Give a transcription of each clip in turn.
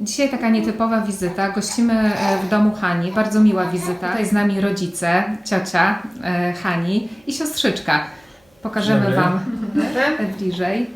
Dzisiaj taka nietypowa wizyta. Gościmy e, w domu Hani. Bardzo miła wizyta. Tutaj z nami rodzice, ciocia e, Hani i siostrzyczka. Pokażemy Dobry. Wam bliżej.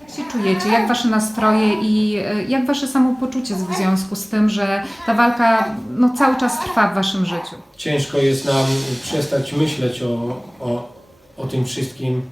Jak się czujecie? Jak Wasze nastroje i e, jak Wasze samopoczucie w związku z tym, że ta walka no, cały czas trwa w Waszym życiu? Ciężko jest nam przestać myśleć o, o, o tym wszystkim.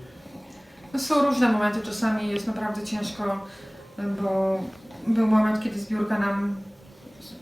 No są różne momenty, czasami jest naprawdę ciężko, bo był moment, kiedy zbiórka nam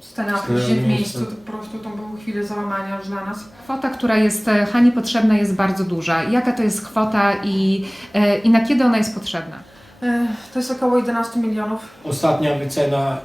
stanęła później w miejscu, to po prostu to były chwile załamania już dla nas. Kwota, która jest e, Hani potrzebna jest bardzo duża. Jaka to jest kwota i, e, i na kiedy ona jest potrzebna? E, To jest około 11 milionów. Ostatnia wycena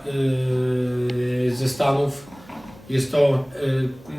yy, ze Stanów jest to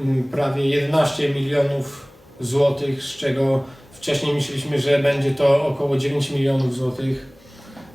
yy, prawie 11 milionów złotych, z czego wcześniej myśleliśmy, że będzie to około 9 milionów złotych.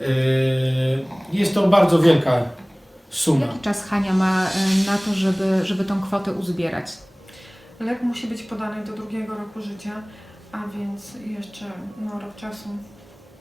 Yy, jest to bardzo wielka suma. Jaki czas Hania ma e, na to, żeby, żeby tą kwotę uzbierać? Lek musi być podany do drugiego roku życia, a więc jeszcze no, rok czasu,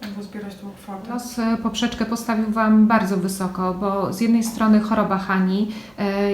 aby zbierać tą kwotę. Los e, poprzeczkę postawił Wam bardzo wysoko, bo z jednej strony choroba Hani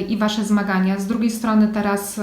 i Wasze zmagania, z drugiej strony teraz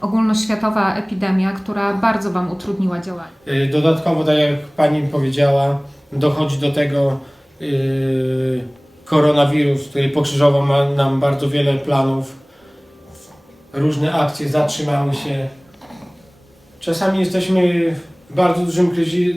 ogólnoświatowa epidemia, która bardzo Wam utrudniła działanie. Dodatkowo, tak jak Pani powiedziała, dochodzi do tego y, koronawirus, który pokrzyżował nam bardzo wiele planów. Różne akcje zatrzymały się. Czasami jesteśmy w bardzo dużym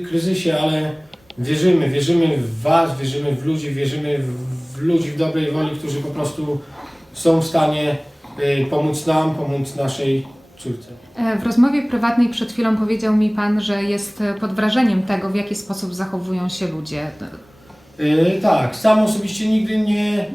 kryzysie, ale wierzymy, wierzymy w Was, wierzymy w ludzi, wierzymy w, w ludzi w dobrej woli, którzy po prostu są w stanie y, pomóc nam, pomóc naszej córce. E, W rozmowie prywatnej przed chwilą powiedział mi Pan, że jest e, pod wrażeniem tego, w jaki sposób zachowują się ludzie. Yy, tak, sam osobiście nigdy nie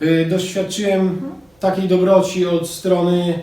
yy, doświadczyłem takiej dobroci od strony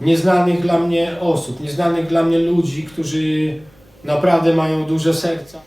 nieznanych dla mnie osób, nieznanych dla mnie ludzi, którzy naprawdę mają duże serca.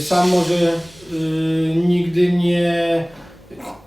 Sam może nigdy nie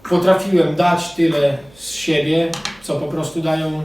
potrafiłem dać tyle z siebie, co po prostu dają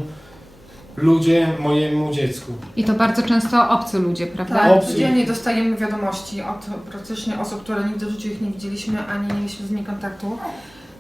ludzie mojemu dziecku. I to bardzo często obcy ludzie, prawda? Tak, Obcy. codziennie dostajemy wiadomości od praktycznie osób, które nigdy w życiu ich nie widzieliśmy, ani nie mieliśmy z nimi kontaktu,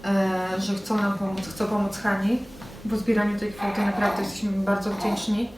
e, że chcą nam pomóc, chcą pomóc Hani w zbieraniu tej kwoty. Naprawdę jesteśmy bardzo wdzięczni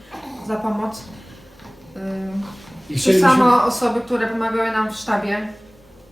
za pomoc. E, I To chcielibyśmy- samo osoby, które pomagały nam w sztabie,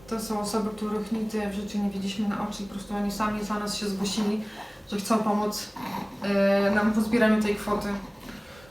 to są osoby, których nigdy w życiu nie widzieliśmy na oczy i po prostu oni sami za nas się zgłosili, że chcą pomóc e, nam w zbieraniu tej kwoty.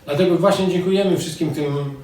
Dlatego właśnie dziękujemy wszystkim tym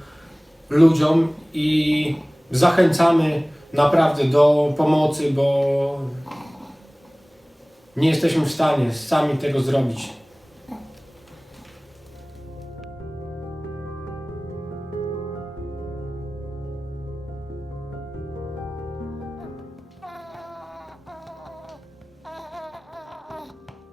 ludziom i zachęcamy naprawdę do pomocy, bo nie jesteśmy w stanie sami tego zrobić.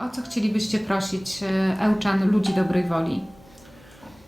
O co chcielibyście prosić e, Ełczan, ludzi dobrej woli?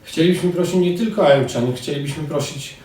Chcielibyśmy prosić nie tylko Ełczan, chcielibyśmy prosić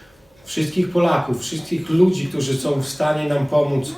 wszystkich Polaków, wszystkich ludzi, którzy są w stanie nam pomóc,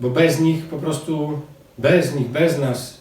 bo bez nich po prostu, bez nich, bez nas,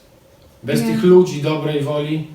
bez Nie. tych ludzi dobrej woli,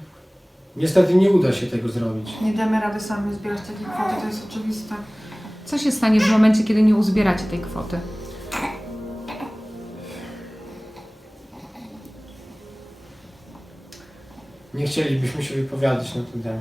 niestety nie uda się tego zrobić. Nie damy rady sami zbierać takiej kwoty, to jest oczywiste. Co się stanie w momencie, kiedy nie uzbieracie tej kwoty? Nie chcielibyśmy się wypowiadać na ten temat.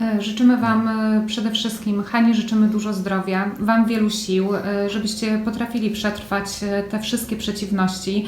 E, Życzymy Wam e, przede wszystkim, Hani życzymy dużo zdrowia, Wam wielu sił, e, żebyście potrafili przetrwać te wszystkie przeciwności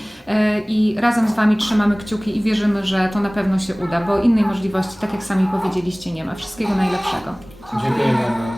i razem z Wami trzymamy kciuki i wierzymy, że to na pewno się uda, bo innej możliwości, tak jak sami powiedzieliście, nie ma. Wszystkiego najlepszego. Dziękuję bardzo.